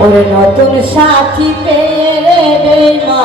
ওর নতুন সাথী পেয়ে রে মা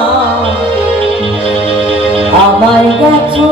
আমার গেছো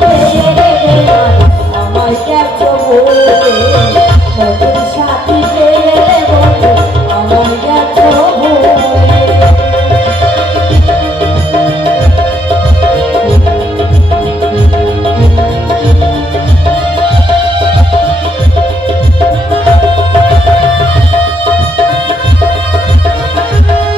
কাছে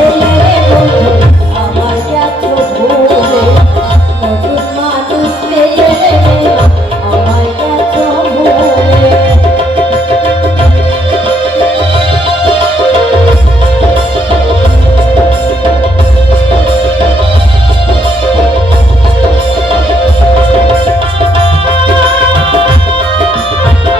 বন্ধু